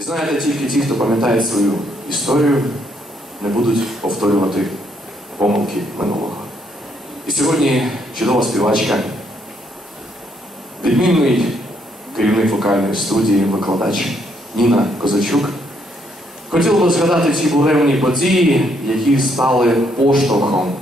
І знаєте, тільки ті, хто пам'ятає свою історію, не будуть повторювати помилки минулого. І сьогодні чудова співачка, відмінний керівник вокальної студії, викладач Ніна Козачук. Хотіла би згадати ці буремні події, які стали поштовхом,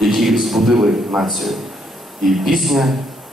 які збудили націю. І пісня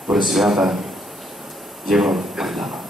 присвята Євромайдану.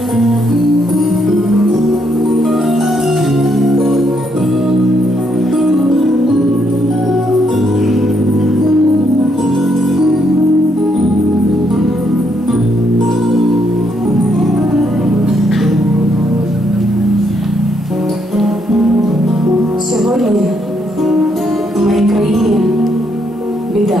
Біда.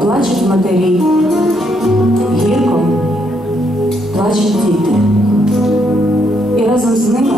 Плачуть матері, гірко плачуть діти. І разом з ними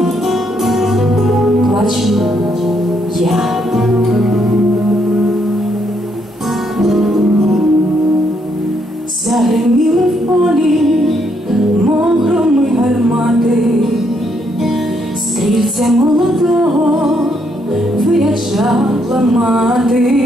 плачу я. Загриміли в полі, мов громи гармати. Стрільця молодого виряджала мати,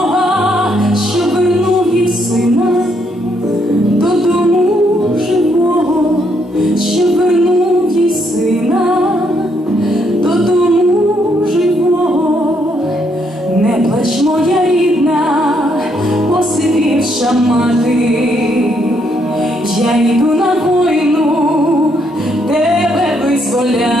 тебе